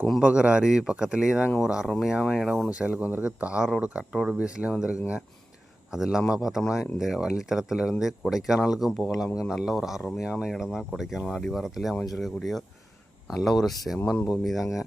கும்பகர அருவி பக்கத்துலேயே தாங்க ஒரு அருமையான இடம் ஒன்று செயலுக்கு வந்திருக்கு. தார் ரோடு கட் ரோடு வந்திருக்குங்க. அது இல்லாமல் பார்த்தோம்னா இந்த வழித்தடத்துலேருந்தே கொடைக்கானலுக்கும் போகலாமுங்க. நல்ல ஒரு அருமையான இடம் தான். கொடைக்கானல் அடிவாரத்துலேயே அமைஞ்சிருக்கக்கூடிய நல்ல ஒரு செம்மண் பூமி தாங்க.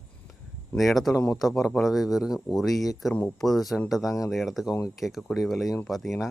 இந்த இடத்தோட மொத்த பரப்பளவு வெறும் ஒரு ஏக்கர் முப்பது சென்ட்டு தாங்க இந்த இடத்துக்கு அவங்க கேட்கக்கூடிய விலையும் பார்த்தீங்கன்னா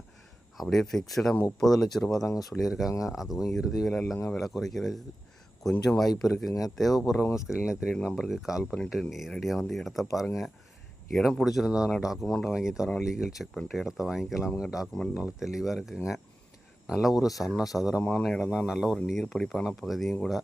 அப்படியே ஃபிக்ஸடாக முப்பது லட்ச ரூபா தாங்க சொல்லியிருக்காங்க. அதுவும் இறுதி விலை இல்லைங்க. விலை குறைக்கிறது கொஞ்சம் வாய்ப்பு இருக்குங்க. தேவைப்படுறவங்க ஸ்க்ரீனில் தெரியுற நம்பருக்கு கால் பண்ணிவிட்டு நேரடியாக வந்து இடத்த பாருங்கள் இடம் பிடிச்சிருந்தா டாக்குமெண்ட்டை வாங்கி தரோம். லீகல் செக் பண்ணிட்டு இடத்த வாங்கிக்கலாமுங்க. டாக்குமெண்ட் நல்லா தெளிவாக இருக்குங்க. நல்ல ஒரு சன்ன சதுரமான இடம் தான். நல்ல ஒரு நீர் பிடிப்பான பகுதியும் கூட.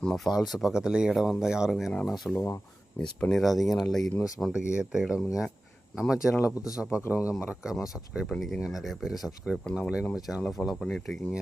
நம்ம ஃபால்ஸ் பக்கத்துலேயே இடம் வந்தால் யாரும் வேணாம்னா சொல்லுவோம். மிஸ் பண்ணிடாதீங்க. நல்ல இன்வெஸ்ட்மெண்ட்டுக்கு ஏற்ற இடமுங்க. நம்ம சேனலை புதுசாக பார்க்குறவங்க மறக்காமல் சப்ஸ்கிரைப் பண்ணிக்கோங்க. நிறைய பேர் சப்ஸ்கிரைப் பண்ணாமலே நம்ம சேனலை ஃபாலோ பண்ணிகிட்ருக்கீங்க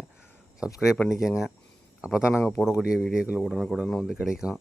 சப்ஸ்கிரைப் பண்ணிக்கோங்க. அப்போ தான் நாங்கள் போடக்கூடிய வீடியோக்கள் உடனுக்குடன் வந்து கிடைக்கும்.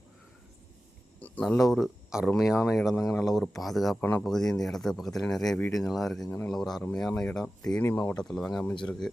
நல்ல ஒரு அருமையான இடம் தாங்க நல்ல ஒரு பாதுகாப்பான பகுதி. இந்த இடத்து பக்கத்தில் நிறைய வீடுங்கள்லாம் இருக்குங்க. நல்ல ஒரு அருமையான இடம். தேனி மாவட்டத்தில் தாங்க அமைஞ்சிருக்கு.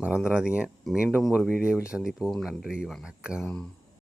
மறந்துடாதீங்க. மீண்டும் ஒரு வீடியோவில் சந்திப்போம். நன்றி. வணக்கம்.